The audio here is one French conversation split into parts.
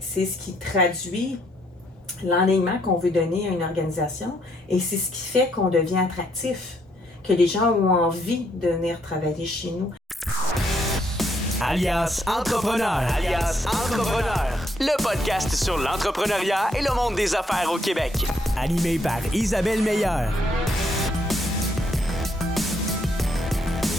C'est ce qui traduit l'enlignement qu'on veut donner à une organisation et c'est ce qui fait qu'on devient attractif, que les gens ont envie de venir travailler chez nous. Alias Entrepreneur. Alias Entrepreneur. Le podcast sur l'entrepreneuriat et le monde des affaires au Québec. Animé par Isabelle Meilleur.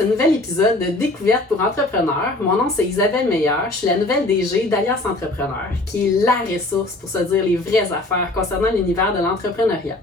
Ce nouvel épisode de Découverte pour entrepreneurs. Mon nom c'est Isabelle Meilleur, je suis la nouvelle DG d'Alias Entrepreneur, qui est la ressource pour se dire les vraies affaires concernant l'univers de l'entrepreneuriat.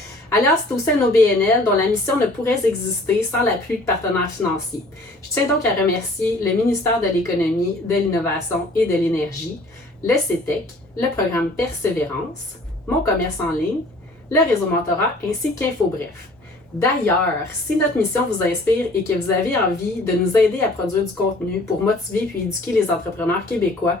Alias est aussi un OBNL dont la mission ne pourrait exister sans l'appui de partenaires financiers. Je tiens donc à remercier le ministère de l'Économie, de l'Innovation et de l'Énergie, le CETEC, le programme Persévérance, mon commerce en ligne, le réseau mentorat ainsi qu'InfoBref. D'ailleurs, si notre mission vous inspire et que vous avez envie de nous aider à produire du contenu pour motiver puis éduquer les entrepreneurs québécois,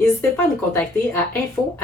n'hésitez pas à nous contacter à info.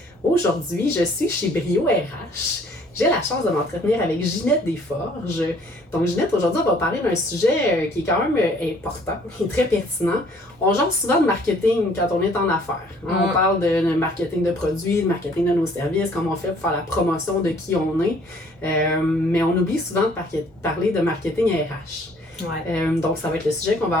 Aujourd'hui, je suis chez Brio RH. J'ai la chance de m'entretenir avec Ginette Desforges. Donc, Ginette, aujourd'hui, on va parler d'un sujet euh, qui est quand même euh, important et très pertinent. On genre souvent de marketing quand on est en affaires. On parle de marketing de produits, de marketing de nos services, comment on fait pour faire la promotion de qui on est. Euh, mais on oublie souvent de parler de marketing RH. Euh, donc, ça va être le sujet qu'on va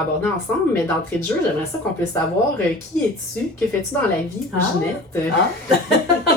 aborder ensemble. Mais d'entrée de jeu, j'aimerais ça qu'on puisse savoir euh, qui es-tu, que fais-tu dans la vie, ah. Ginette? Ah.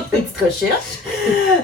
Petite recherche.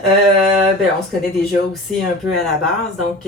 Euh, ben, on se connaît déjà aussi un peu à la base. Donc,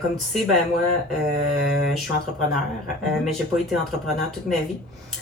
comme tu sais, ben moi, je suis entrepreneur, mm-hmm. mais j'ai pas été entrepreneur toute ma vie.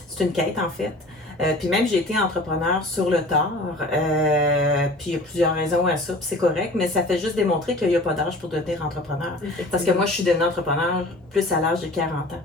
C'est une quête, en fait. Euh, puis même, j'ai été entrepreneur sur le tard. Euh, puis il y a plusieurs raisons à ça, puis c'est correct, mais ça fait juste démontrer qu'il n'y a pas d'âge pour devenir entrepreneur. Parce que moi, je suis devenue entrepreneur plus à l'âge de 40 ans.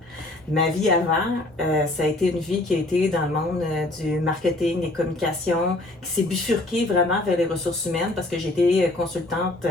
Ma vie avant, euh, ça a été une vie qui a été dans le monde du marketing, des communications, qui s'est bifurquée vraiment vers les ressources humaines parce que j'étais consultante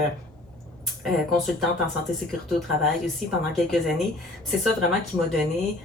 consultante en santé sécurité au travail aussi pendant quelques années. C'est ça vraiment qui m'a donné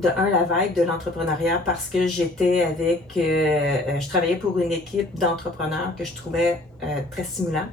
de un la vibe de l'entrepreneuriat parce que j'étais avec euh, euh, je travaillais pour une équipe d'entrepreneurs que je trouvais euh, très stimulant.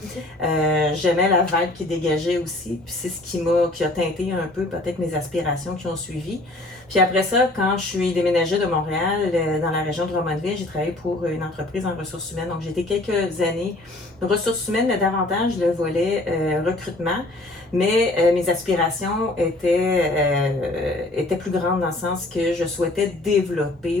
j'aimais la vibe qui dégageait aussi, puis c'est ce qui m'a qui a teinté un peu peut-être mes aspirations qui ont suivi. Puis après ça, quand je suis déménagée de Montréal dans la région de Drummondville, j'ai travaillé pour une entreprise en ressources humaines. Donc j'étais quelques années ressources humaines, mais davantage le volet recrutement. Mais mes aspirations étaient, euh, étaient plus grandes dans le sens que je souhaitais développer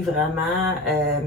vraiment euh,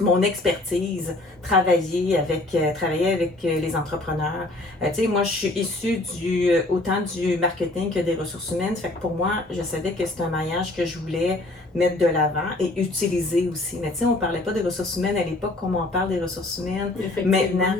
mon expertise, travailler avec, travailler avec les entrepreneurs. tu sais, moi, je suis issue du, autant du marketing que des ressources humaines. Fait que pour moi, je savais que c'était un maillage que je voulais mettre de l'avant et utiliser aussi. Mais tu sais, on parlait pas des ressources humaines à l'époque comme on parle des ressources humaines maintenant.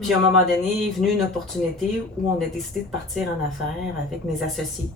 Puis à un moment donné, est venue une opportunité où on a décidé de partir en affaires avec mes associés.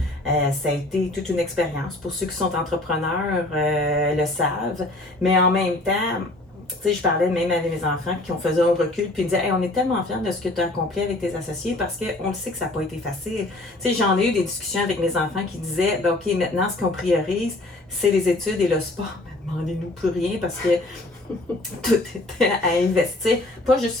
Euh, ça a été toute une expérience. Pour ceux qui sont entrepreneurs, euh, le savent. Mais en même temps, tu sais, je parlais même avec mes enfants qui ont fait un recul, puis ils disaient, on est tellement fiers de ce que tu as accompli avec tes associés parce qu'on le sait que ça n'a pas été facile. Tu sais, j'en ai eu des discussions avec mes enfants qui disaient, ben, OK, maintenant, ce qu'on priorise, c'est les études et le sport. Ben, demandez-nous plus rien parce que tout était à investir, pas juste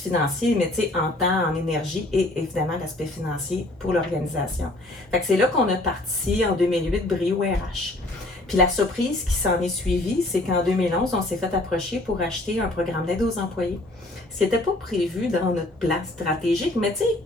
financier, mais en temps, en énergie et évidemment l'aspect financier pour l'organisation. Fait que c'est là qu'on a parti en 2008 Brio RH. Puis la surprise qui s'en est suivie, c'est qu'en 2011, on s'est fait approcher pour acheter un programme d'aide aux employés. Ce n'était pas prévu dans notre plan stratégique, mais tu sais,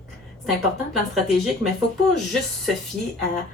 c'est important le plan stratégique, mais il ne faut pas juste se fier à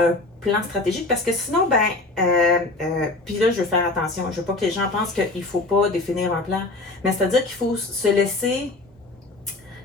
un plan stratégique parce que sinon, ben, euh, euh, puis là, je veux faire attention. Je veux pas que les gens pensent qu'il faut pas définir un plan, mais c'est-à-dire qu'il faut se laisser,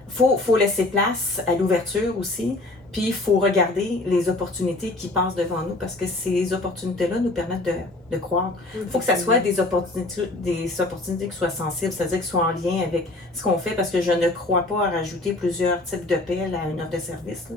faut, faut laisser place à l'ouverture aussi. Puis il faut regarder les opportunités qui passent devant nous parce que ces opportunités-là nous permettent de, de croire. Il faut que ça soit des opportunités, des opportunités qui soient sensibles, c'est-à-dire qui soient en lien avec ce qu'on fait parce que je ne crois pas à rajouter plusieurs types de pelles à une offre de service.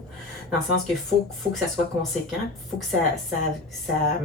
dans le sens qu'il faut, faut que ça soit conséquent, il faut que ça, ça, ça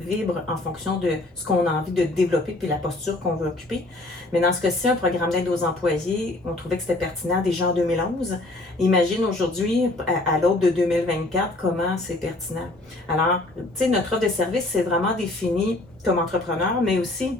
vibre en fonction de ce qu'on a envie de développer puis la posture qu'on veut occuper. Mais dans ce cas-ci, un programme d'aide aux employés, on trouvait que c'était pertinent déjà en 2011. Imagine aujourd'hui, à, l'aube de 2024, comment c'est pertinent. Alors, tu sais, notre offre de service, c'est vraiment défini comme entrepreneur, mais aussi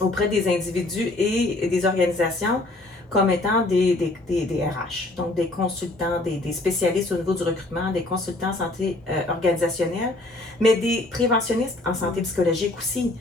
auprès des individus et des organisations comme étant des, des, des, RH, donc des consultants, des, des spécialistes au niveau du recrutement, des consultants en santé euh, organisationnelle, mais des préventionnistes en santé psychologique aussi.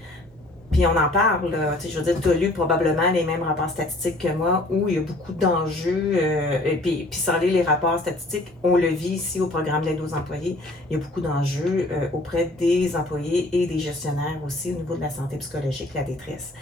Puis on en parle, là. Je veux dire, tu as lu probablement les mêmes rapports statistiques que moi où il y a beaucoup d'enjeux. euh, et puis, puis sans lire les rapports statistiques, on le vit ici au programme d'aide aux employés. Il y a beaucoup d'enjeux euh, auprès des employés et des gestionnaires aussi au niveau de la santé psychologique, la détresse.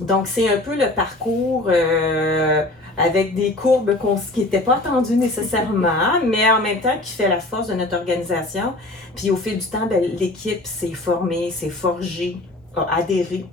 Donc, c'est un peu le parcours euh, avec des courbes qui n'étaient pas attendues nécessairement, mais en même temps qui fait la force de notre organisation. Puis au fil du temps, ben, l'équipe s'est formée, s'est forgée, a adhéré,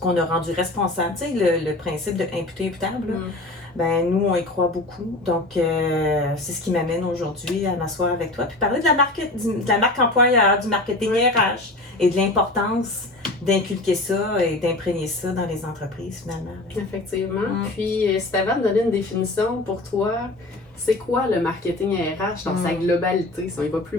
qu'on a rendu responsable. Tu sais, le, le principe de imputé imputable, là, Mm. ben nous, on y croit beaucoup. Donc, euh, c'est ce qui m'amène aujourd'hui à m'asseoir avec toi, puis parler de la marque, de la marque employeur, du marketing RH et de l'importance d'inculquer ça et d'imprégner ça dans les entreprises, finalement. Effectivement. Mm. Puis, euh, si tu avais à me donner une définition pour toi, c'est quoi le marketing RH dans sa Mm. globalité, si on y va plus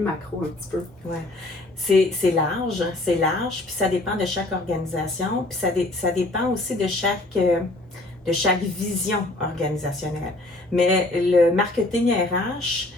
macro un petit peu? Ouais. C'est large, c'est large, puis ça dépend de chaque organisation, puis ça, dé- ça dépend aussi de chaque, euh, de chaque vision organisationnelle. Mais le marketing RH,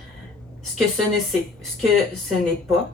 ce que ce ne, ce que ce n'est pas,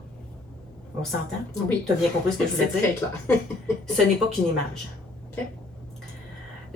on s'entend? Oui. Tu as bien compris ce que je voulais C'est dire? très clair. ce n'est pas qu'une image. OK.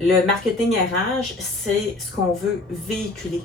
Le marketing RH, c'est ce qu'on veut véhiculer.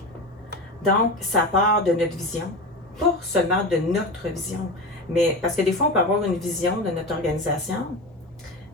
Donc, ça part de notre vision, pas seulement de notre vision, mais parce que des fois, on peut avoir une vision de notre organisation,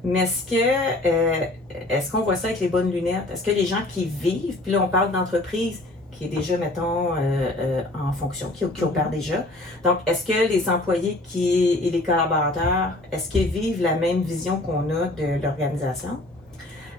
mais est-ce que euh, est-ce qu'on voit ça avec les bonnes lunettes? Est-ce que les gens qui vivent, puis là, on parle d'entreprise qui est déjà, mettons, euh, euh, en fonction, qui, qui opère déjà. Donc, est-ce que les employés qui, et les collaborateurs, est-ce qu'ils vivent la même vision qu'on a de l'organisation?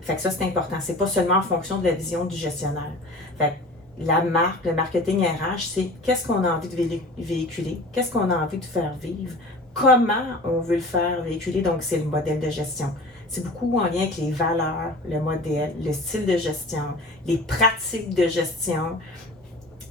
Fait que ça, c'est important. C'est pas seulement en fonction de la vision du gestionnaire. Fait que la marque, le marketing RH, c'est qu'est-ce qu'on a envie de vé- véhiculer, qu'est-ce qu'on a envie de faire vivre, comment on veut le faire véhiculer. Donc, c'est le modèle de gestion. C'est beaucoup en lien avec les valeurs, le modèle, le style de gestion, les pratiques de gestion.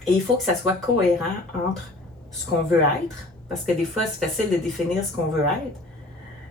Et il faut que ça soit cohérent entre ce qu'on veut être, parce que des fois, c'est facile de définir ce qu'on veut être,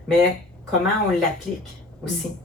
mais comment on l'applique aussi.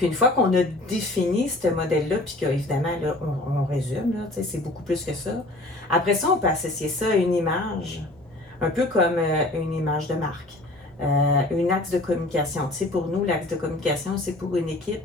Puis une fois qu'on a défini ce modèle-là, puis qu'évidemment, on, résume, c'est beaucoup plus que ça. Après ça, on peut associer ça à une image, un peu comme euh, une image de marque, euh, un axe de communication. Pour nous, l'axe de communication, c'est pour une équipe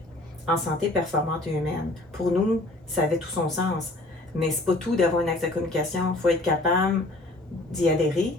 en santé performante et humaine. Pour nous, ça avait tout son sens. Mais c'est pas tout d'avoir un axe de communication. Il faut être capable d'y adhérer.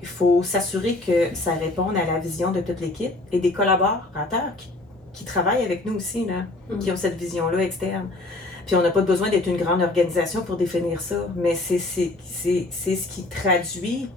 Il faut s'assurer que ça réponde à la vision de toute l'équipe et des collaborateurs qui, qui travaillent avec nous aussi, là, Mhm. qui ont cette vision-là externe. Puis on n'a pas besoin d'être une grande organisation pour définir ça, mais c'est ce qui traduit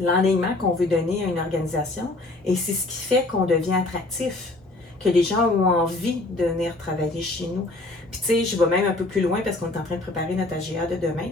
l'enlignement qu'on veut donner à une organisation et c'est ce qui fait qu'on devient attractif, que les gens ont envie de venir travailler chez nous. Puis tu sais, je vais même un peu plus loin parce qu'on est en train de préparer notre AGA de demain.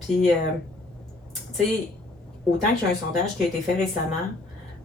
Puis, euh, tu sais, autant qu'il y a un sondage qui a été fait récemment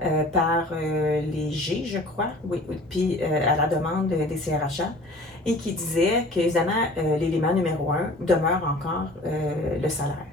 euh, par euh, les G, je crois, oui, oui, puis euh, à la demande des CRHA, et qui disait que, évidemment, l'élément numéro un demeure encore le salaire.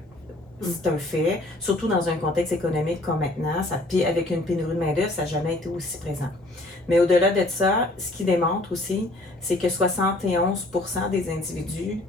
C'est un fait, surtout dans un contexte économique comme maintenant, ça, puis avec une pénurie de main-d'œuvre, ça n'a jamais été aussi présent. Mais au-delà de ça, ce qui démontre aussi, c'est que 71% des individus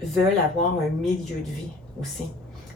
veulent avoir un milieu de vie aussi.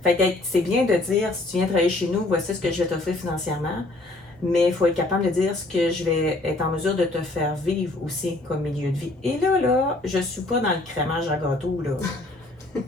Fait que c'est bien de dire, si tu viens travailler chez nous, voici ce que je vais t'offrir financièrement, mais il faut être capable de dire ce que je vais être en mesure de te faire vivre aussi comme milieu de vie. Et là, là, je suis pas dans le crémage à gâteau, là.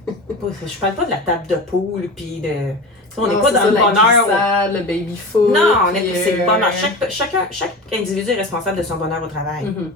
je parle pas de la table de poule, puis de... On n'est pas dans ça, le bonheur. glissade, le baby food. Non, on est- c'est le euh, bonheur. Chaque, chacun, chaque individu est responsable de son bonheur au travail. mhm.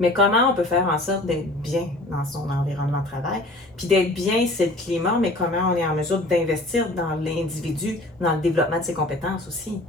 Mais comment on peut faire en sorte d'être bien dans son environnement de travail? Puis d'être bien, c'est le climat, mais comment on est en mesure d'investir dans l'individu, dans le développement de ses compétences aussi?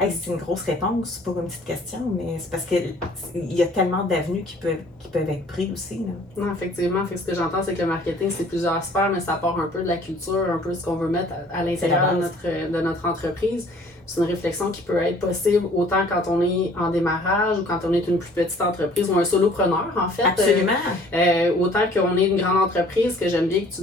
Hey, c'est une grosse réponse pour une petite question, mais c'est parce qu'il y a tellement d'avenues qui peuvent, qui peuvent être prises aussi. Là. Non, effectivement. Fait que ce que j'entends, c'est que le marketing, c'est plusieurs sphères, mais ça part un peu de la culture, un peu ce qu'on veut mettre à, à l'intérieur C'est de notre, de notre entreprise. C'est une réflexion qui peut être possible autant quand on est en démarrage ou quand on est une plus petite entreprise ou un solopreneur, en fait. Absolument. Euh, autant qu'on est une grande entreprise, ce que j'aime bien que tu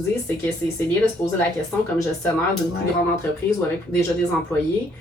dises, c'est que c'est c'est bien de se poser la question comme gestionnaire d'une Ouais. plus grande entreprise ou avec déjà des employés.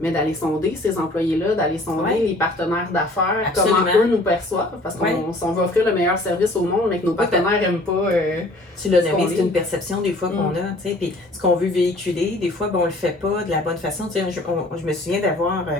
Mais d'aller sonder ces employés-là, d'aller sonder Ouais. les partenaires d'affaires, comment eux nous perçoivent, parce qu'on Ouais. on veut offrir le meilleur service au monde, mais que nos partenaires n'aiment pas. euh, Tu l'as nommé, c'est une perception des fois qu'on Mm. a, tu sais, puis ce qu'on veut véhiculer, des fois, ben, on le fait pas de la bonne façon. Tu sais, je, on- je me souviens d'avoir, euh,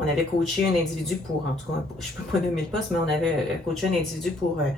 on avait coaché un individu pour, en tout cas, je peux pas nommer le poste, mais on avait euh, coaché un individu pour euh,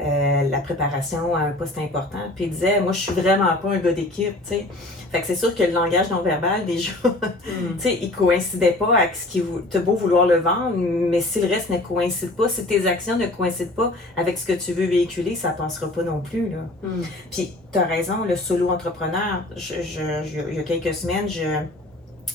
euh, la préparation à un poste important, puis il disait, moi, je suis vraiment pas un gars d'équipe, tu sais. Fait que c'est sûr que le langage non verbal, déjà, tu sais, il coïncidait pas avec ce qui t'as beau vouloir le vendre, mais si le reste ne coïncide pas, si tes actions ne coïncident pas avec ce que tu veux véhiculer, ça passera pas non plus, là. hmm. Puis, tu as raison, le solo entrepreneur, je, je- je- il y a quelques semaines, je,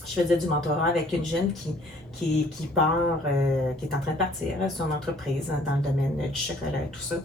je faisais du mentorat avec une jeune qui, qui, qui part, euh, qui est en train de partir à son entreprise hein, dans le domaine du chocolat et tout ça.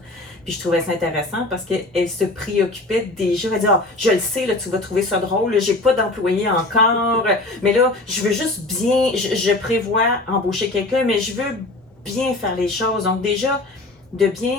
Puis je trouvais ça intéressant parce qu'elle se préoccupait déjà. Elle disait, ah, je le sais, là, tu vas trouver ça drôle, j'ai pas d'employé encore, mais là, je veux juste bien, je, je prévois embaucher quelqu'un, mais je veux bien faire les choses. Donc déjà, de bien,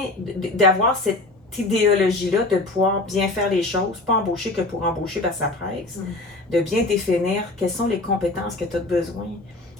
d'avoir cette idéologie-là de pouvoir bien faire les choses, pas embaucher que pour embaucher que ça presse, Mm. de bien définir quelles sont les compétences que tu as besoin.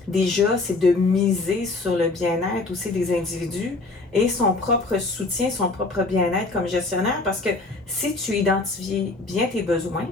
Déjà, c'est de miser sur le bien-être aussi des individus et son propre soutien, son propre bien-être comme gestionnaire, parce que si tu identifies bien tes besoins,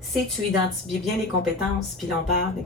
si tu identifies bien les compétences, puis là, on parle des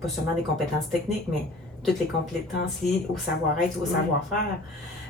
pas seulement des compétences techniques, mais toutes les compétences liées au savoir-être, au Oui. savoir-faire,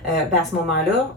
euh, ben à ce moment-là,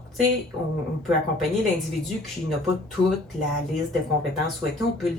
on, on peut accompagner l'individu qui n'a pas toute la liste de compétences souhaitées. On peut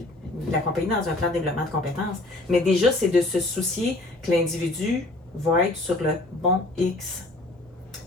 l'accompagner dans un plan de développement de compétences. Mais déjà, c'est de se soucier que l'individu va être sur le bon X.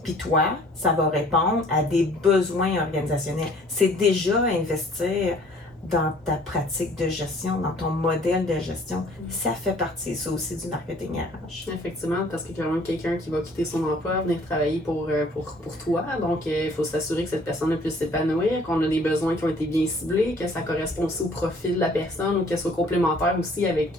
Puis toi, ça va répondre à des besoins organisationnels. C'est déjà investir dans ta pratique de gestion, dans ton modèle de gestion. Ça fait partie, ça aussi, du marketing RH. Effectivement, parce qu'il y a quand même quelqu'un qui va quitter son emploi, venir travailler pour, euh, pour toi. Donc, euh, il faut s'assurer que cette personne puisse s'épanouir, qu'on a des besoins qui ont été bien ciblés, que ça correspond aussi au profil de la personne ou qu'elle soit complémentaire aussi avec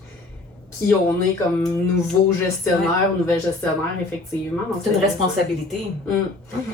qui on est comme nouveau gestionnaire ou nouvelle gestionnaire, effectivement. C'est une responsabilité. Mhm,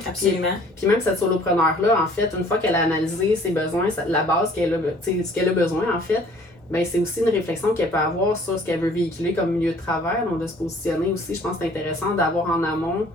absolument. Puis même cette solopreneur-là, en fait, une fois qu'elle a analysé ses besoins, la base qu'elle a, tu sais, ce qu'elle a besoin, en fait, ben c'est aussi une réflexion qu'elle peut avoir sur ce qu'elle veut véhiculer comme milieu de travail. Donc, de se positionner aussi, je pense que c'est intéressant d'avoir en amont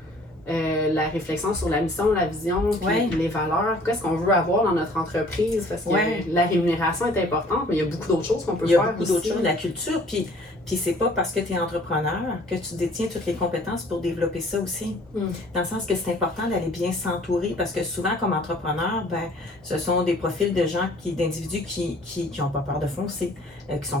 euh, la réflexion sur la mission, la vision, puis Ouais. les valeurs. Qu'est-ce qu'on veut avoir dans notre entreprise? Parce que Ouais. la rémunération est importante, mais il y a beaucoup d'autres choses qu'on peut Il y a faire beaucoup d'autres choses, la culture, puis, puis c'est pas parce que tu es entrepreneur que tu détiens toutes les compétences pour développer ça aussi. Mm. Dans le sens que c'est important d'aller bien s'entourer parce que souvent, comme entrepreneur, ben, ce sont des profils de gens, qui, d'individus qui, qui, qui ont pas peur de foncer, euh, qui sont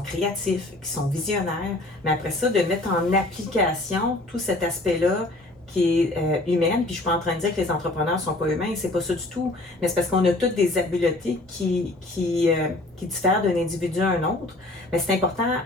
créatifs, qui sont visionnaires. Mais après ça, de mettre en application tout cet aspect-là qui est euh, humaine, puis je suis pas en train de dire que les entrepreneurs sont pas humains, c'est pas ça du tout, mais c'est parce qu'on a toutes des habiletés qui, qui, euh, qui diffèrent d'un individu à un autre. Mais c'est important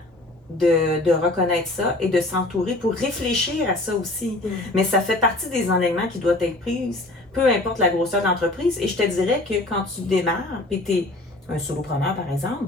de, de reconnaître ça et de s'entourer pour réfléchir à ça aussi. Mm. Mais ça fait partie des enseignements qui doivent être pris, peu importe la grosseur de l'entreprise. Et je te dirais que quand tu démarres, puis tu es un solopreneur par exemple,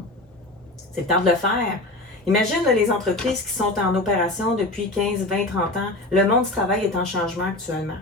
c'est le temps de le faire. Imagine là, les entreprises qui sont en opération depuis 15, 20, 30 ans. Le monde du travail est en changement actuellement.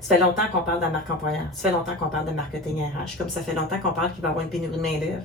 Ça fait longtemps qu'on parle de la marque employeur. Ça fait longtemps qu'on parle de marketing RH. Comme ça fait longtemps qu'on parle qu'il va y avoir une pénurie de main-d'œuvre.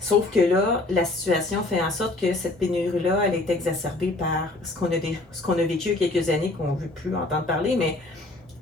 Sauf que là, la situation fait en sorte que cette pénurie-là, elle est exacerbée par ce qu'on a, ce qu'on a vécu il y a quelques années, qu'on ne veut plus entendre parler, mais,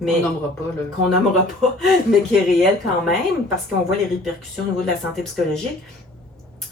mais On nommera pas, là. qu'on nommera pas, mais qui est réel quand même, parce qu'on voit les répercussions au niveau de la santé psychologique.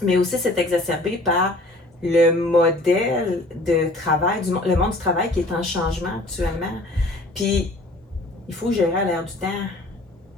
Mais aussi, c'est exacerbé par le modèle de travail, du, le monde du travail qui est en changement actuellement. Puis, il faut gérer à l'air du temps.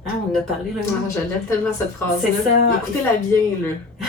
Hein, on en a parlé, là. Ah, je l'aime tellement cette phrase-là. C'est ça. Écoutez-la bien, là.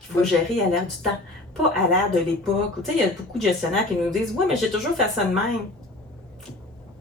Il faut gérer à l'air du temps, pas à l'air de l'époque. Tu sais, il y a beaucoup de gestionnaires qui nous disent Oui, mais j'ai toujours fait ça de même.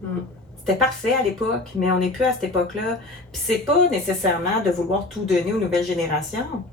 Mm. C'était parfait à l'époque, mais on n'est plus à cette époque-là. Puis c'est pas nécessairement de vouloir tout donner aux nouvelles générations.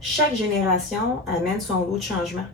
Chaque génération amène son lot de changement.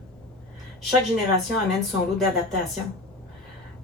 Chaque génération amène son lot d'adaptation.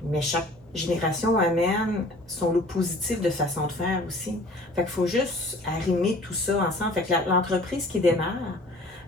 Mais chaque génération amène son lot positif de façon de faire aussi. Fait qu'il faut juste arrimer tout ça ensemble. Fait que l'entreprise qui démarre,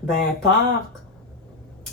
ben, part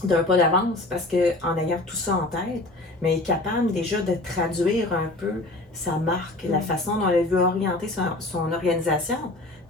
d'un pas d'avance parce que en ayant tout ça en tête, mais est capable déjà de traduire un peu sa marque, la Mm. façon dont elle veut orienter son, son organisation.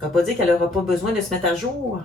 Ça ne veut pas dire qu'elle n'aura pas besoin de se mettre à jour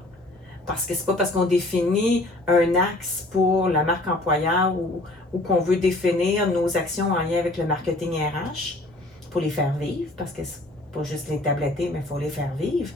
Parce que c'est pas parce qu'on définit un axe pour la marque employeur ou, ou qu'on veut définir nos actions en lien avec le marketing RH pour les faire vivre, parce que c'est pas juste les tabletter, mais il faut les faire vivre.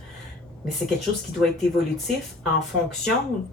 Mais c'est quelque chose qui doit être évolutif en fonction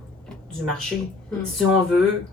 du marché. Mm. Si on veut,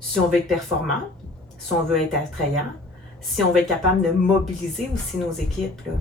si on veut être performant, si on veut être attrayant, si on veut être capable de mobiliser aussi nos équipes. Là.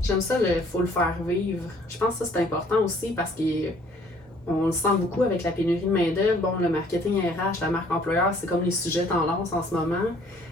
J'aime ça, il faut le faire vivre. Je pense que ça, c'est important aussi parce qu'on le sent beaucoup avec la pénurie de main-d'œuvre. Bon, le marketing RH, la marque employeur, c'est comme les sujets tendance en ce moment.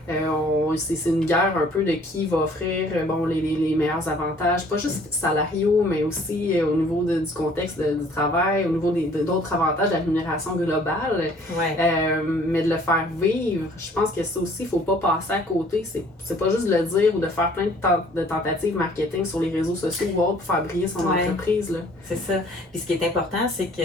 Euh, on- c'est une guerre un peu de qui va offrir euh, bon, les, les- les meilleurs avantages, pas juste salariaux, mais aussi euh, au niveau de- du contexte de- du travail, au niveau d'autres avantages de la rémunération globale. Ouais. Euh, mais de le faire vivre, je pense que ça aussi, il faut pas passer à côté. C'est pas juste de le dire ou de faire plein de, tent- de tentatives marketing sur les réseaux sociaux ou autres pour faire briller son Ouais. entreprise. C'est ça. Puis ce qui est important, c'est que,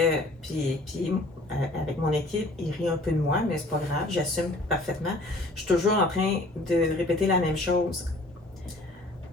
puis, puis euh, avec mon équipe, ils rient un peu de moi, mais c'est pas grave, j'assume parfaitement. Je suis toujours en train de répéter la même chose.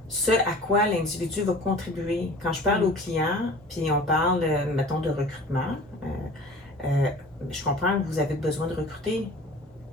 Ce à quoi l'individu va contribuer. Quand je parle aux clients, puis on parle, euh, mettons, de recrutement, euh, je comprends que vous avez besoin de recruter.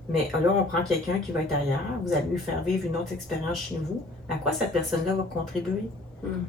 Mais là, on prend quelqu'un qui va être ailleurs, vous allez lui faire vivre une autre expérience chez vous. À quoi cette personne-là va contribuer? Mm.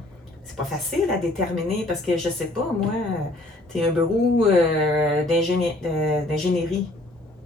C'est pas facile à déterminer parce que je sais pas, moi, tu es un bureau euh, d'ingénie- d'ingénierie.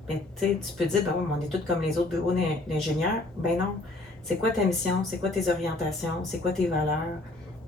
Ben, tu peux dire, ben, on est tous comme les autres bureaux d'in- d'ingénieurs. Ben non. C'est quoi ta mission? C'est quoi tes orientations? C'est quoi tes valeurs?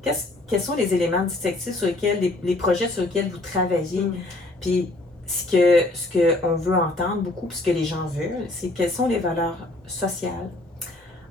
Quels sont les éléments distinctifs sur lesquels, les, les projets sur lesquels vous travaillez? Mm. Puis ce que ce que on veut entendre beaucoup, puis ce que les gens veulent, c'est quelles sont les valeurs sociales,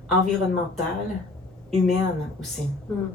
environnementales, humaines aussi, Mm.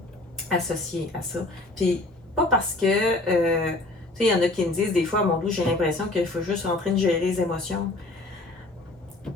associées à ça. Puis pas parce que euh, tu sais, il y en a qui me disent des fois, mon Dieu, j'ai l'impression qu'il faut juste rentrer de gérer les émotions.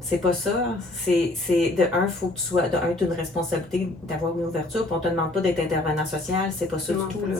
C'est pas ça. C'est, c'est de un, faut que tu sois, de un, tu as une responsabilité d'avoir une ouverture, puis on te demande pas d'être intervenant social, c'est pas ça Non, du tout. Là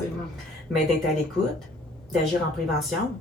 mais d'être à l'écoute, d'agir en prévention.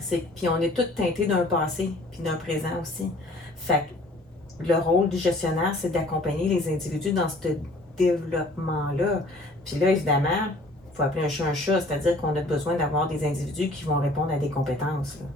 C'est, puis on est tous teintés d'un passé, puis d'un présent aussi. Fait que le rôle du gestionnaire, c'est d'accompagner les individus dans ce développement-là. Puis là, évidemment, faut appeler un chat un chat, c'est-à-dire qu'on a besoin d'avoir des individus qui vont répondre à des compétences. là.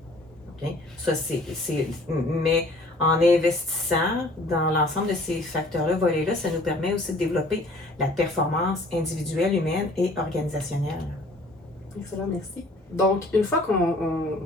OK? Ça, c'est, c'est- Mais en investissant dans l'ensemble de ces facteurs-là, volets-là, ça nous permet aussi de développer la performance individuelle, humaine et organisationnelle. Excellent, merci. Donc, une fois qu'on on,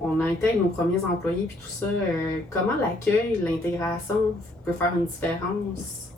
on intègre nos premiers employés puis tout ça, euh, comment l'accueil, l'intégration peut faire une différence?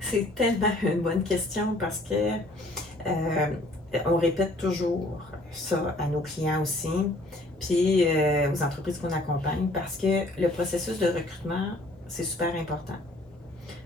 C'est tellement une bonne question parce que on répète toujours ça à nos clients aussi, puis euh, aux entreprises qu'on accompagne, parce que le processus de recrutement, c'est super important.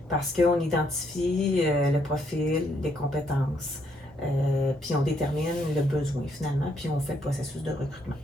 Parce qu'on identifie euh, le profil, les compétences, euh, puis on détermine le besoin finalement, puis on fait le processus de recrutement.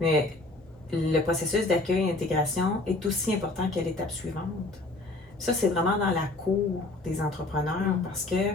Mais le processus d'accueil et d'intégration est aussi important que l'étape suivante. Ça, c'est vraiment dans la cour des entrepreneurs parce que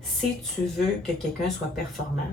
si tu veux que quelqu'un soit performant,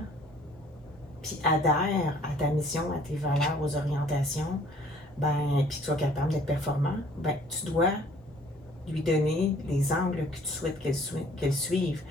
puis adhère à ta mission, à tes valeurs, aux orientations, ben, puis que tu sois capable d'être performant, ben, tu dois lui donner les angles que tu souhaites qu'elle sui- qu'elle suive.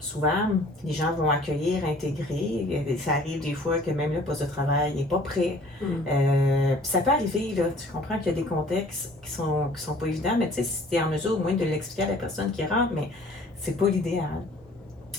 Souvent, les gens vont accueillir, intégrer. Euh, Ça arrive des fois que même le poste de travail n'est pas prêt. Mm. Euh, puis ça peut arriver, là, tu comprends qu'il y a des contextes qui sont, qui sont pas évidents, mais tu sais, si tu es en mesure au moins de l'expliquer à la personne qui rentre, mais c'est pas l'idéal.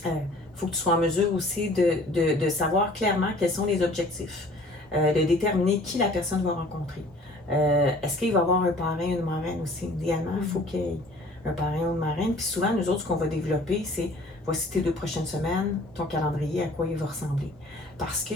Il faut que tu sois en mesure aussi de, de, de savoir clairement quels sont les objectifs, euh, de déterminer qui la personne va rencontrer. Euh, Est-ce qu'il va y avoir un parrain, une marraine aussi? Idéalement, il faut qu'il y ait un parrain ou une marraine. Puis souvent, nous autres, ce qu'on va développer, c'est voici tes deux prochaines semaines, ton calendrier, à quoi il va ressembler. Parce que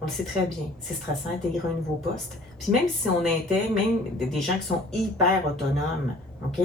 on le sait très bien, c'est stressant d'intégrer un nouveau poste. Puis même si on intègre même des gens qui sont hyper autonomes, OK?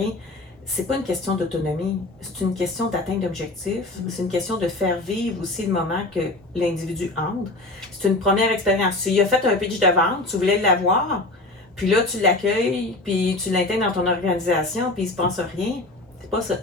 C'est pas une question d'autonomie, c'est une question d'atteinte d'objectifs, c'est une question de faire vivre aussi le moment que l'individu entre. C'est une première expérience. Tu as fait un pitch de vente, tu voulais l'avoir, puis là tu l'accueilles, puis tu l'intègres dans ton organisation, puis il se passe rien. C'est pas ça.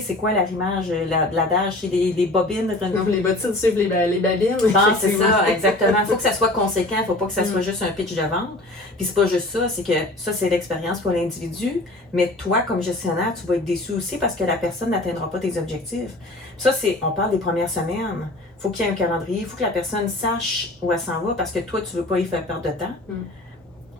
C'est quoi l'arrimage, la- l'adage, c'est les, les bobines. Non, les bottines suivent les, ba- les babines. Bon, c'est ça, exactement. Il faut que ça soit conséquent, il faut pas que ça Mm. soit juste un pitch de vente. Puis c'est pas juste ça, c'est que ça, c'est l'expérience pour l'individu, mais toi, comme gestionnaire, tu vas être déçu aussi parce que la personne n'atteindra pas tes objectifs. Ça, c'est, on parle des premières semaines. faut qu'il y ait un calendrier, il faut que la personne sache où elle s'en va parce que toi, tu veux pas y faire perdre de temps. Mm.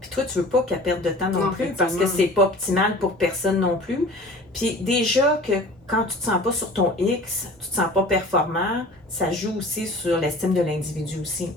Puis toi, tu veux pas qu'elle perde de temps non, Non, plus parce que c'est pas optimal pour personne non plus. Puis déjà que quand tu te sens pas sur ton X, tu te sens pas performant, ça joue aussi sur l'estime de l'individu aussi.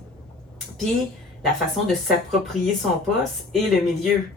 Puis la façon de s'approprier son poste et le milieu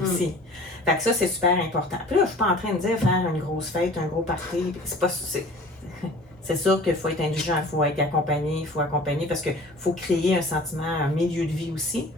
aussi. Fait que ça, c'est super important. Puis là, je suis pas en train de dire faire une grosse fête, un gros party. C'est pas... C'est, c'est sûr qu'il faut être indulgent, il faut être accompagné, il faut accompagner parce qu'il faut créer un sentiment, un milieu de vie aussi.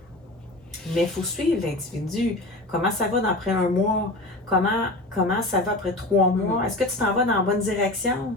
Mais il faut suivre l'individu. Comment ça va d'après un mois? Comment, comment ça va après trois mois? Est-ce que tu t'en vas dans la bonne direction?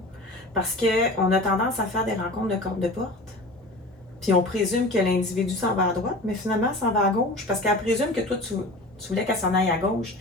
Parce qu'on a tendance à faire des rencontres de corde de porte. Puis on présume que l'individu s'en va à droite, mais finalement, s'en va à gauche. Parce qu'elle présume que toi, tu, tu voulais qu'elle s'en aille à gauche.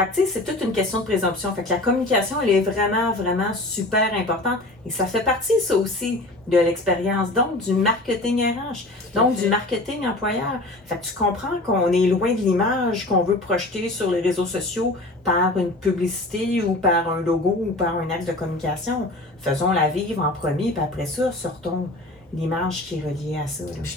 Fait que, tu sais, c'est toute une question de présomption. Fait que la communication, elle est vraiment, vraiment super importante. Et ça fait partie, ça aussi, de l'expérience. Donc, du marketing RH. Donc, du marketing employeur. Fait que tu comprends qu'on est loin de l'image qu'on veut projeter sur les réseaux sociaux par une publicité ou par un logo ou par un acte de communication. Faisons-la vivre en premier, puis après ça, sortons l'image qui est reliée à ça. je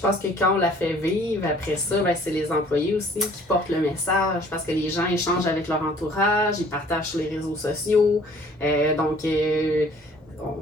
pense que quand on la fait vivre, après ça, ben, c'est les employés aussi qui portent le message parce que les gens échangent avec leur entourage, ils partagent les réseaux sociaux. Euh, donc, euh,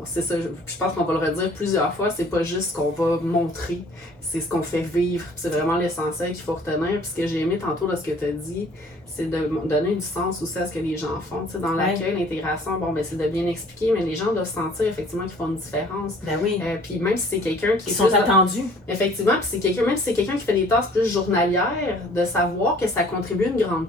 c'est ça, je, pense qu'on va le redire plusieurs fois, c'est pas juste ce qu'on va montrer, c'est ce qu'on fait vivre. C'est vraiment l'essentiel qu'il faut retenir. Puis ce que j'ai aimé tantôt de ce que tu as dit, c'est de donner du sens aussi à ce que les gens font. Dans Ouais. l'accueil, l'intégration, bon, ben, c'est de bien expliquer, mais les gens doivent sentir effectivement qu'ils font une différence. Ben oui. Euh, puis même si c'est quelqu'un qui Ils sont attendus. Effectivement, puis c'est quelqu'un, même si c'est quelqu'un qui fait des tâches plus journalières, de savoir que ça contribue à une grande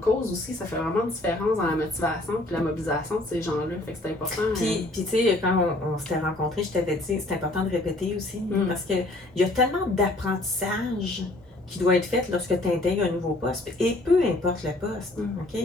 cause aussi, ça fait vraiment une différence dans la motivation puis la mobilisation de ces gens-là. Fait que c'est important. Puis, puis tu sais, quand on, on s'était rencontrés, je t'avais dit, c'est important de répéter aussi. Mm. Parce qu'il y a tellement d'apprentissage qui doit être fait lorsque tu intègres un nouveau poste. Et peu importe le poste, Mm. OK?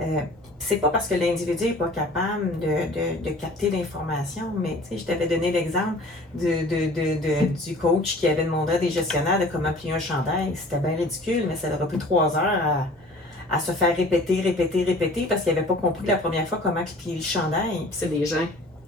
Euh, c'est pas parce que l'individu n'est pas capable de, de, de capter l'information, mais tu sais, je t'avais donné l'exemple de, de, de, de- du coach qui avait demandé à des gestionnaires de comment plier un chandail. C'était bien ridicule, mais ça leur a pris trois heures à, à se faire répéter, répéter, répéter parce qu'il n'avait pas compris la première fois comment plier le chandail. c'est des gens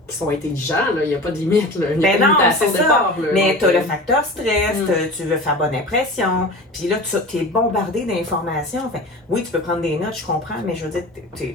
qui sont intelligents, là. Il n'y a pas de limite, là. Ben non, c'est ça. départ, là. Mais tu as euh, le facteur stress, Mm. t'as- tu veux faire bonne impression, puis là, tu es bombardé d'informations. Enfin, oui, tu peux prendre des notes, je comprends, mais je veux dire, tu-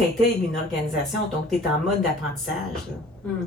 tu- tu- tu- tu intègres une organisation, donc tu es en mode d'apprentissage. Hmm.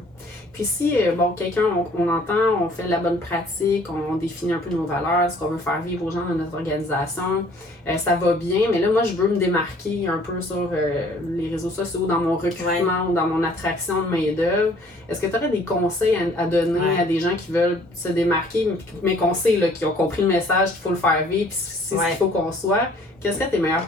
Puis si, euh, bon, quelqu'un, on, on entend, on fait la bonne pratique, on définit un peu nos valeurs, ce qu'on veut faire vivre aux gens dans notre organisation, euh, ça va bien, mais là, moi, je veux me démarquer un peu sur euh, les réseaux sociaux, dans mon recrutement ou dans mon attraction de main-d'œuvre. Est-ce que tu aurais des conseils à, à donner Ouais. à des gens qui veulent se démarquer, mais qu'on sait, là, qui ont compris le message, qu'il faut le faire vivre, puis c'est ce qu'il faut qu'on soit? Quels seraient tes meilleurs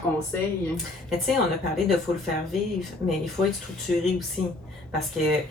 conseils? Tu sais, on a parlé de faut le faire vivre, mais il faut être structuré aussi. Parce que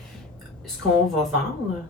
ce qu'on va vendre,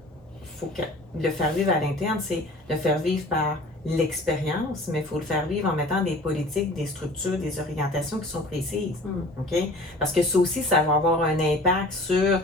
faut que le faire vivre à l'interne, c'est le faire vivre par l'expérience, mais il faut le faire vivre en mettant des politiques, des structures, des orientations qui sont précises. Mm. OK? Parce que ça aussi, ça va avoir un impact sur,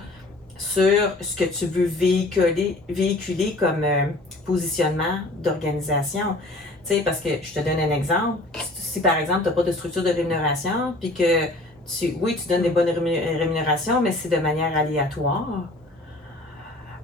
sur ce que tu veux véhiculer, véhiculer comme euh, positionnement d'organisation. Tu sais, parce que je te donne un exemple. Si, par exemple, tu n'as pas de structure de rémunération, puis que tu, oui, tu donnes des bonnes rému- rémunérations, mais c'est de manière aléatoire.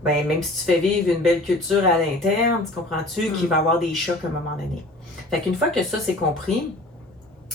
Ben, même si tu fais vivre une belle culture à l'interne, tu comprends-tu qu'il va y avoir des chocs à un moment donné. Fait qu'une fois que ça c'est compris,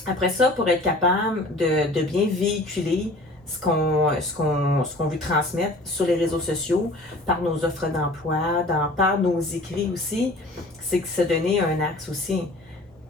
après ça, pour être capable de, de bien véhiculer ce qu'on ce qu'on ce qu'on veut transmettre sur les réseaux sociaux, par nos offres d'emploi, dans, par nos écrits aussi, c'est que se donner un axe aussi.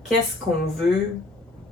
Qu'est-ce qu'on veut,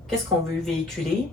qu'est-ce qu'on veut véhiculer,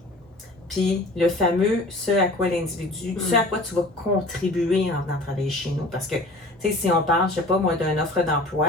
puis le fameux ce à quoi l'individu, ce à quoi tu vas contribuer en venant travailler chez nous. Parce que, tu sais, si on parle, je sais pas moi, d'une offre d'emploi,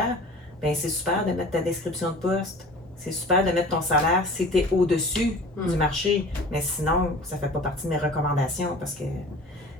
ben c'est super de mettre ta description de poste. C'est super de mettre ton salaire si tu es au-dessus Mm. du marché. Mais sinon, ça fait pas partie de mes recommandations parce que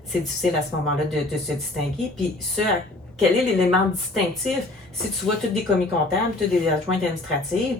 c'est difficile à ce moment-là de, de se distinguer. Puis ce, quel est l'élément distinctif? Si tu vois tous des commis comptables, tous des adjointes administratives,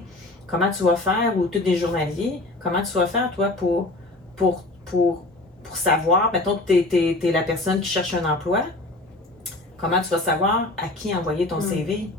comment tu vas faire, ou tous des journaliers, comment tu vas faire, toi, pour, pour, pour, pour savoir, mettons que tu es, la personne qui cherche un emploi, comment tu vas savoir à qui envoyer ton Mm. CV?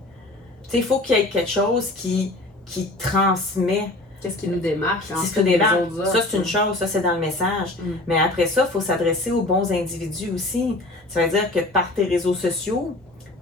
Tu sais, il faut qu'il y ait quelque chose qui, qui transmet Qu'est-ce qui nous démarque? ensuite c'est autres ça offres? c'est une chose, ça c'est dans le message. Mm. Mais après ça, il faut s'adresser aux bons individus aussi. Ça veut dire que par tes réseaux sociaux,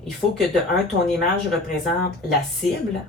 il faut que de un, ton image représente la cible.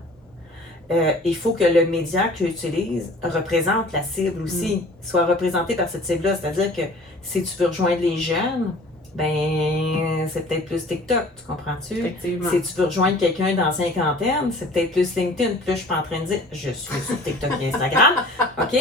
Euh, il faut que le média que tu utilises représente la cible aussi, soit représenté par cette cible-là. C'est-à-dire que si tu veux rejoindre les jeunes, ben c'est peut-être plus TikTok, tu comprends-tu? Effectivement. Si tu veux rejoindre quelqu'un dans cinquantaine, c'est peut-être plus LinkedIn. Puis là, je suis pas en train de dire je suis sur TikTok et Instagram, OK?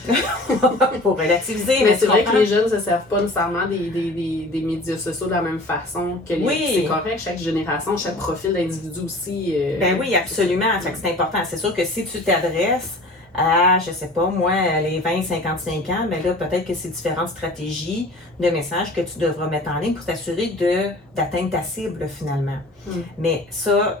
Pour relativiser. Mais c'est vrai que les jeunes ne se servent pas nécessairement des, des, des, des médias sociaux de la même façon que les. Oui. C'est correct, chaque génération, chaque profil d'individu aussi. euh, Ben oui, absolument. Fait que c'est important. C'est sûr que si tu t'adresses à, je sais pas, moi, les 20-55 ans, ben là, peut-être que c'est différentes stratégies de messages que tu devras mettre en ligne pour t'assurer de, d'atteindre ta cible, finalement. Mm. Mais ça,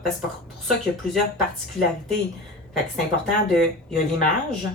c'est pour, pour ça qu'il y a plusieurs particularités. Fait que c'est important de, il y a l'image,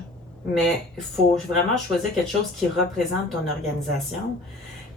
mais il faut vraiment choisir quelque chose qui représente ton organisation.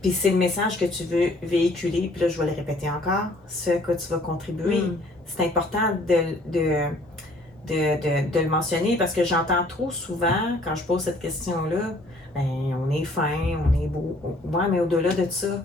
Puis c'est le message que tu veux véhiculer. Puis là, je vais le répéter encore, ce que tu vas contribuer Mm. c'est important de, de, de, de, de le mentionner parce que j'entends trop souvent quand je pose cette question-là, ben on est fin, on est beau. Ouais, mais au-delà de ça,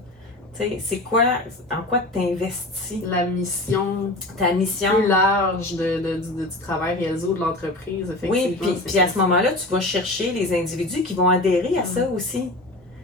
tu sais, c'est quoi, en quoi tu investis La mission ta mission? plus large de, de- du, du travail réalisé ou de l'entreprise. Oui, puis, puis à ce moment-là, tu vas chercher les individus qui vont adhérer à ça aussi.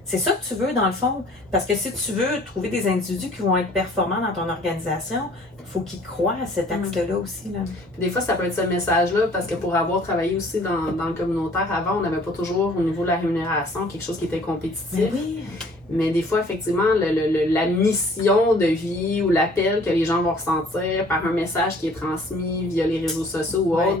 C'est ça que tu veux dans le fond. Parce que si tu veux trouver des individus qui vont être performants dans ton organisation, faut qu'ils croient à cet axe-là aussi. Là. Des fois, ça peut être ce message-là, parce que pour avoir travaillé aussi dans, dans le communautaire avant, on n'avait pas toujours au niveau de la rémunération quelque chose qui était compétitif. oui. Mais des fois, effectivement, le- le- le- la mission de vie ou l'appel que les gens vont ressentir par un message qui est transmis via les réseaux sociaux ou Ouais. autre,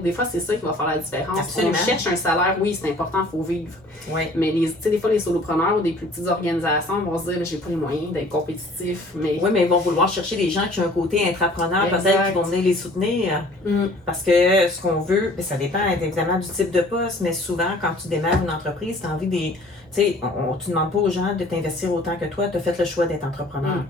des fois, c'est ça qui va faire la différence. Absolument. On cherche un salaire, oui, c'est important, il faut vivre. Oui. Mais les, tu sais, des fois, les solopreneurs ou des plus petites organisations vont se dire, j'ai pas les moyens d'être compétitif, mais Oui, mais ils vont vouloir chercher des gens qui ont un côté peut-être qui vont venir les soutenir. Mm. Parce que ce qu'on veut, ben, ça dépend évidemment du type de poste, mais souvent, quand tu démarres une entreprise, tu as envie des. Tu sais, on, tu demandes pas aux gens de t'investir autant que toi, tu as fait le choix d'être entrepreneur. Mm.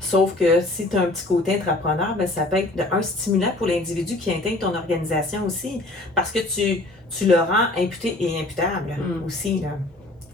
Sauf que si tu as un petit côté entrepreneur, ben, ça peut être de un stimulant pour l'individu qui intègre ton organisation aussi. Parce que tu, tu le rends imputé et imputable Mm. aussi. Là.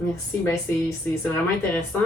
Merci, ben c'est vraiment intéressant.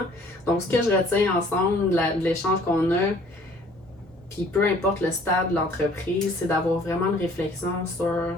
Donc, ce que je retiens ensemble de l'échange qu'on a, puis peu importe le stade de l'entreprise, c'est d'avoir vraiment une réflexion sur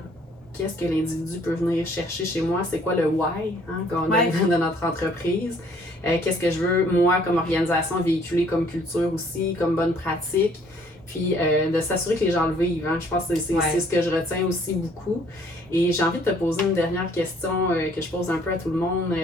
qu'est-ce que l'individu peut venir chercher chez moi, c'est quoi le why hein, qu'on a de notre entreprise, Euh, qu'est-ce que je veux, moi, comme organisation, véhiculer comme culture aussi, comme bonne pratique. Puis euh, de s'assurer que les gens le vivent. hein. Je pense que c'est Ouais. ce que je retiens aussi beaucoup. Et j'ai envie de te poser une dernière question euh, que je pose un peu à tout le monde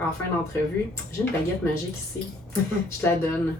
en fin d'entrevue. J'ai une baguette magique ici. je te la donne.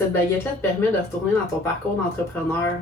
Cette baguette-là te permet de retourner dans ton parcours d'entrepreneur,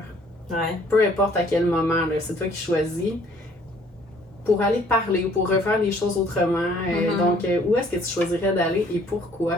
Ouais. peu importe à quel moment, c'est toi qui choisis, pour aller parler ou pour refaire les choses autrement. Euh, Mhm. Donc, euh, où est-ce que tu choisirais d'aller et pourquoi?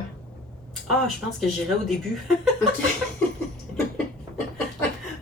Ah, je pense que j'irai au début. OK.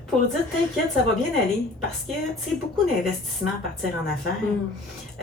Pour dire, t'inquiète, ça va bien aller. Parce que c'est beaucoup d'investissement à partir en affaires. Mm.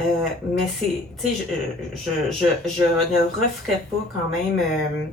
Euh, mais c'est, tu sais, je, je, je, je ne referais pas quand même, euh,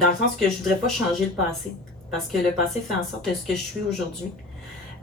dans le sens que je voudrais pas changer le passé. Parce que le passé fait en sorte de ce que je suis aujourd'hui.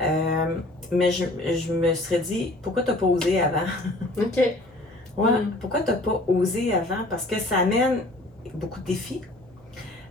Euh, mais je, je me serais dit, pourquoi t'as pas osé avant? OK. Ouais, Mm. pourquoi t'as pas osé avant? Parce que ça amène beaucoup de défis.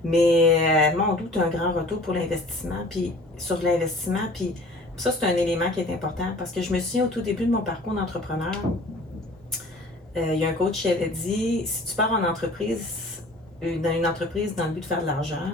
Mais euh, mon doute, un grand retour pour l'investissement, puis sur l'investissement, puis ça, c'est un élément qui est important parce que je me souviens au tout début de mon parcours d'entrepreneur, euh, il y a un coach qui avait dit si tu pars en entreprise, euh, dans une entreprise dans le but de faire de l'argent,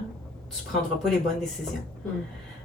tu prendras pas les bonnes décisions. Mm.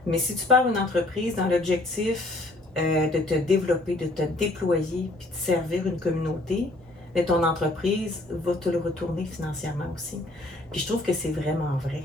Mais si tu pars une entreprise dans l'objectif euh, de te développer, de te déployer, puis de servir une communauté, mais ton entreprise va te le retourner financièrement aussi. Puis je trouve que c'est vraiment vrai.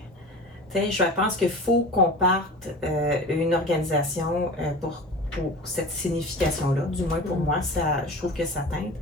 Tu sais, je pense qu'il faut qu'on parte euh, une organisation euh, pour, pour cette signification-là. Du moins pour Mm. moi, ça, je trouve que ça teinte.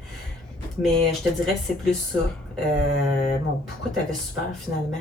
Mais je te dirais que c'est plus ça. Euh, bon, pourquoi tu avais super finalement?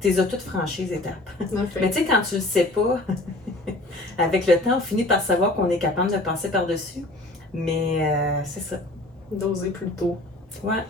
Tu les as toutes franchies, les étapes. Mais tu sais, quand tu le sais pas, avec le temps, on finit par savoir qu'on est capable de passer par-dessus. Mais euh, c'est ça. D'oser plus tôt. Ouais.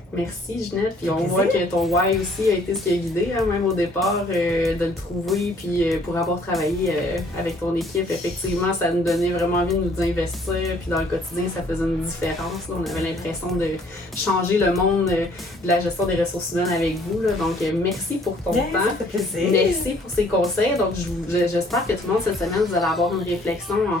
Merci Ginette. Puis on Plaisir. voit que ton why aussi a été ce qui a guidé, hein, même au départ, euh, de le trouver. Puis euh, pour avoir travaillé euh, avec ton équipe, effectivement, ça nous donnait vraiment envie de nous investir. Puis dans le quotidien, ça faisait une différence. là. On avait l'impression de changer le monde euh, de la gestion des ressources humaines avec vous. là. Donc euh, merci pour ton Bien, temps. ça fait plaisir. Merci pour ces conseils. Donc, j'espère que tout le monde cette semaine, vous allez avoir une réflexion en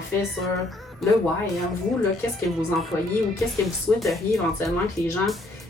fait sur le why. hein. Vous, là, qu'est-ce que vous employez ou qu'est-ce que vous souhaiteriez éventuellement que les gens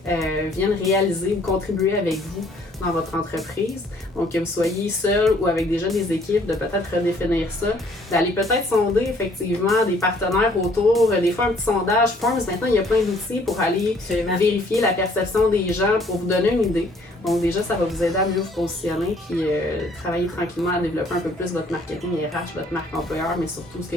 euh, viennent réaliser ou contribuer avec vous dans votre entreprise. Donc, que vous soyez seul ou avec déjà des équipes, de peut-être redéfinir ça, d'aller peut-être sonder effectivement des partenaires autour, euh, des fois un petit sondage. Forms, maintenant, il y a plein d'outils pour aller vérifier la perception des gens pour vous donner une idée. Donc déjà, ça va vous aider à mieux vous positionner puis euh, travailler tranquillement à développer un peu plus votre marketing RH, votre marque employeur, mais surtout ce que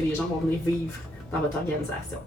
les gens vont venir vivre dans votre organisation.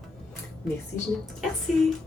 Merci, Ginette. Merci.